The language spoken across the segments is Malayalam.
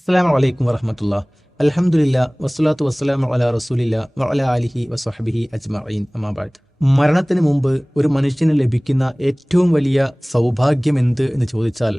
അസ്സാം വലൈക്കും വറഹമത്തുള്ള അലഹമുല്ല വസ്സലാത്തു വസ്സലാം അല റസൂലില്ല വഅല അലിഹി വസ്വഹബിഹി അജ്മഈൻ. അമാബാദ് മരണത്തിന് മുമ്പ് ഒരു മനുഷ്യന് ലഭിക്കുന്ന ഏറ്റവും വലിയ സൗഭാഗ്യം എന്ത് എന്ന് ചോദിച്ചാൽ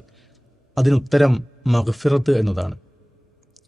അതിനുത്തരം മഹഫിറത്ത് എന്നതാണ്.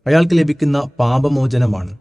അയാൾക്ക് ലഭിക്കുന്ന പാപമോചനമാണ്.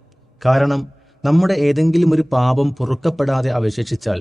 കാരണം നമ്മുടെ ഏതെങ്കിലും ഒരു പാപം പൊറുക്കപ്പെടാതെ അവശേഷിച്ചാൽ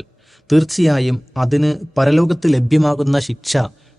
തീർച്ചയായും അതിന് പരലോകത്ത് ലഭ്യമാകുന്ന ശിക്ഷ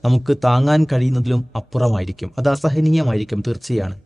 നമുക്ക് താങ്ങാൻ കഴിയുന്നതിലും അപ്പുറമായിരിക്കും. അത് അസഹനീയമായിരിക്കും തീർച്ചയാണ്.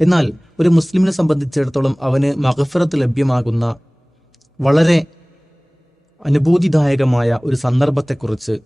എന്നാൽ ഒരു മുസ്ലിമിനെ സംബന്ധിച്ചിടത്തോളം അവന് മഹഫറത്ത് ലഭ്യമാകുന്ന വളരെ അനുഭൂതിദായകമായ ഒരു സന്ദർഭത്തെക്കുറിച്ച്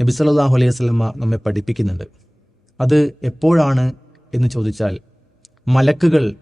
നബി സല്ലല്ലാഹു അലൈഹി വസല്ലമ നമ്മെ പഠിപ്പിക്കുന്നുണ്ട്. അത് എപ്പോഴാണ് എന്ന് ചോദിച്ചാൽ മലക്കുകൾ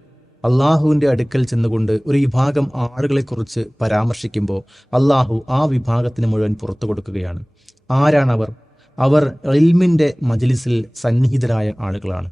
അള്ളാഹുവിന്റെ അടുക്കൽ ചെന്നുകൊണ്ട് ഒരു വിഭാഗം ആളുകളെക്കുറിച്ച് പരാമർശിക്കുമ്പോൾ അള്ളാഹു ആ വിഭാഗത്തിന് മുഴുവൻ പുറത്തു കൊടുക്കുകയാണ്. ആരാണവർ? അവർ ഇൽമിന്റെ മജലിസിൽ സന്നിഹിതരായ ആളുകളാണ്.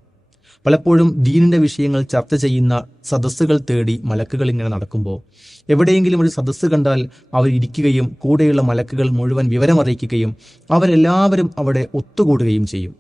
പലപ്പോഴും ദീനിന്റെ വിഷയങ്ങൾ ചർച്ച ചെയ്യുന്ന സദസ്സുകൾ തേടി മലക്കുകൾ ഇങ്ങനെ നടക്കുമ്പോൾ എവിടെയെങ്കിലും ഒരു സദസ്സ് കണ്ടാൽ അവർ ഇരിക്കുകയും കൂടെയുള്ള മലക്കുകൾ മുഴുവൻ വിവരമറിയിക്കുകയും അവരെല്ലാവരും അവിടെ ഒത്തുകൂടുകയും ചെയ്യും.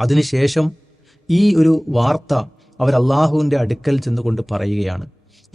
അതിനുശേഷം ഈ ഒരു വാർത്ത അവർ അള്ളാഹുവിന്റെ അടുക്കൽ ചെന്നുകൊണ്ട് പറയുകയാണ്.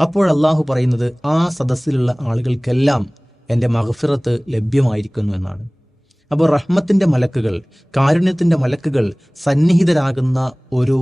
അപ്പോൾ അള്ളാഹു പറയുന്നത് ആ സദസ്സിലുള്ള ആളുകൾക്കെല്ലാം എന്റെ മഹഫിറത്ത് ലഭ്യമായിരിക്കുന്നു എന്നാണ്. അപ്പോൾ റഹ്മത്തിന്റെ മലക്കുകൾ കാരുണ്യത്തിന്റെ മലക്കുകൾ സന്നിഹിതരാകുന്ന ഒരു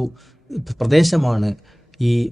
പ്രദേശമാണ് ഈ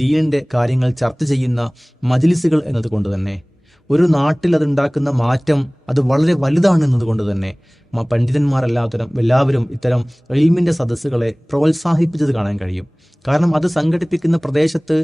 ദീനിന്റെ കാര്യങ്ങൾ ചർച്ച ചെയ്യുന്ന മജിലിസുകൾ എന്നതുകൊണ്ട് തന്നെ. ഒരു നാട്ടിൽ അതുണ്ടാക്കുന്ന മാറ്റം അത് വളരെ വലുതാണ് എന്നതുകൊണ്ട് തന്നെ. പണ്ഡിതന്മാരെല്ലാത്തരം എല്ലാവരും ഇത്തരം റീമിന്റെ സദസ്സുകളെ പ്രോത്സാഹിപ്പിച്ചത് കാണാൻ കഴിയും. കാരണം അത് സംഘടിപ്പിക്കുന്ന പ്രദേശത്ത്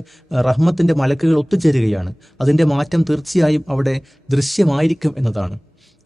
റഹ്മത്തിന്റെ മലക്കുകൾ ഒത്തുചേരുകയാണ്. അതിന്റെ മാറ്റം തീർച്ചയായും അവിടെ ദൃശ്യമായിരിക്കും എന്നതാണ്.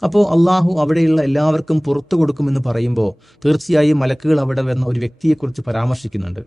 അപ്പോൾ അള്ളാഹു അവിടെയുള്ള എല്ലാവർക്കും പുറത്തു കൊടുക്കുമെന്ന് പറയുമ്പോൾ തീർച്ചയായും മലക്കുകൾ അവിടെ വന്ന ഒരു വ്യക്തിയെക്കുറിച്ച് പരാമർശിക്കുന്നുണ്ട്.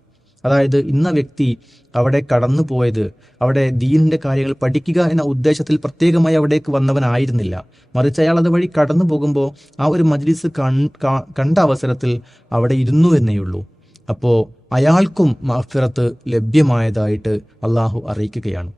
അതായത് ഇന്ന വ്യക്തി അവിടെ കടന്നു പോയത് അവിടെ ദീനിന്റെ കാര്യങ്ങൾ പഠിക്കുക എന്ന ഉദ്ദേശത്തിൽ പ്രത്യേകമായി അവിടേക്ക് വന്നവനായിരുന്നില്ല. മറിച്ച് അയാൾ അത് വഴി കടന്നു പോകുമ്പോൾ ആ ഒരു മജ്ലിസ് കണ്ട അവസരത്തിൽ അവിടെ ഇരുന്നു എന്നേ ഉള്ളൂ. അപ്പോൾ അയാൾക്കും മഹ്ഫിറത്ത് ലഭ്യമായതായിട്ട് അള്ളാഹു അറിയിക്കുകയാണ്.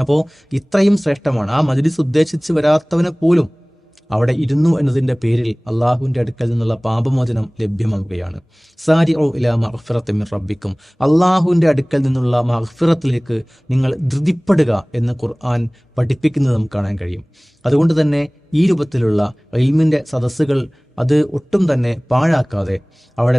അപ്പോൾ ഇത്രയും ശ്രേഷ്ഠമാണ്. ആ മജ്ലിസ് ഉദ്ദേശിച്ച് വരാത്തവനെ പോലും അവിടെ ഇരുന്നു എന്നതിന്റെ പേരിൽ അള്ളാഹുവിന്റെ അടുക്കൽ നിന്നുള്ള പാപമോചനം ലഭ്യമാവുകയാണ്. സാരി ഓ ഇല മഹഫിറത്തെ റബ്ബിക്കും. അള്ളാഹുവിന്റെ അടുക്കൽ നിന്നുള്ള മഹഫിറത്തിലേക്ക് നിങ്ങൾ ധൃതിപ്പെടുക എന്ന് ഖുർആൻ പഠിപ്പിക്കുന്നത് നമുക്ക് കാണാൻ കഴിയും. അതുകൊണ്ട് തന്നെ ഈ രൂപത്തിലുള്ള ഇൽമിന്റെ സദസ്സുകൾ അത് ഒട്ടും തന്നെ പാഴാക്കാതെ അവിടെ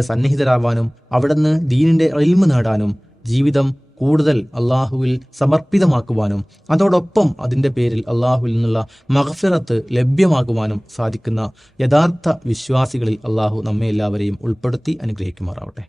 സന്നിഹിതരാവാനും അവിടുന്ന് ദീനിന്റെ ഇൽമ് നേടാനും ജീവിതം കൂടുതൽ അള്ളാഹുവിൽ സമർപ്പിതമാക്കുവാനും അതോടൊപ്പം അതിന്റെ പേരിൽ അള്ളാഹുവിൽ നിന്നുള്ള മഹഫിറത്ത് ലഭ്യമാകുവാനും സാധിക്കുന്ന യഥാർത്ഥ വിശ്വാസികളിൽ അള്ളാഹു നമ്മെ എല്ലാവരെയും ഉൾപ്പെടുത്തി അനുഗ്രഹിക്കുമാറാവട്ടെ.